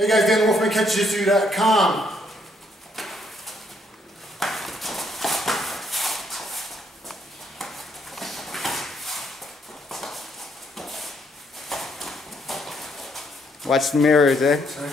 Hey guys, Dan Wolfman, catchjitsu.com. Watch the mirrors, eh? Sorry.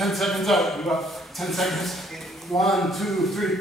Ten seconds out. We got ten seconds. One, two, three.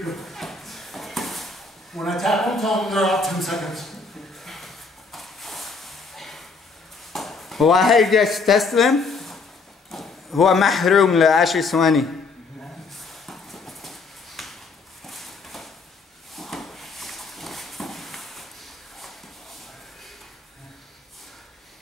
When I tap them, tell them they're out ten seconds. هو هيجي يستسلم هو محروم لعشر ثواني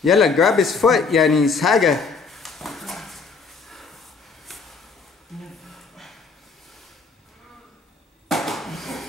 يلا grab his foot يعني حاجة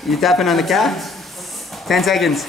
You tapping on the calf? 10 seconds.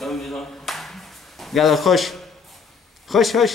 كم جزء؟ يلا خش خش خش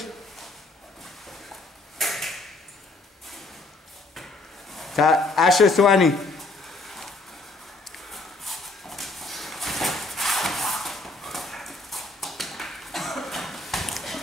تا عشر ثواني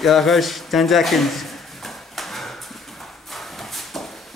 يلا خش 10 seconds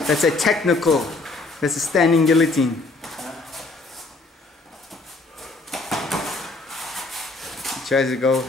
That's a technical. That's a standing guillotine. He tries to go.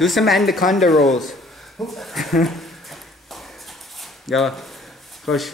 Do some anaconda rolls. Yeah, push.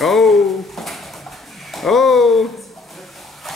Oh. Oh.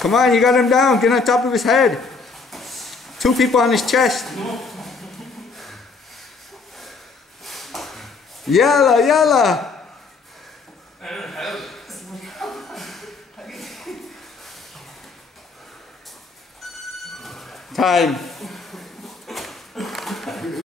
Come on, you got him down. Get on top of his head. Two people on his chest. Yalla, yalla. Time.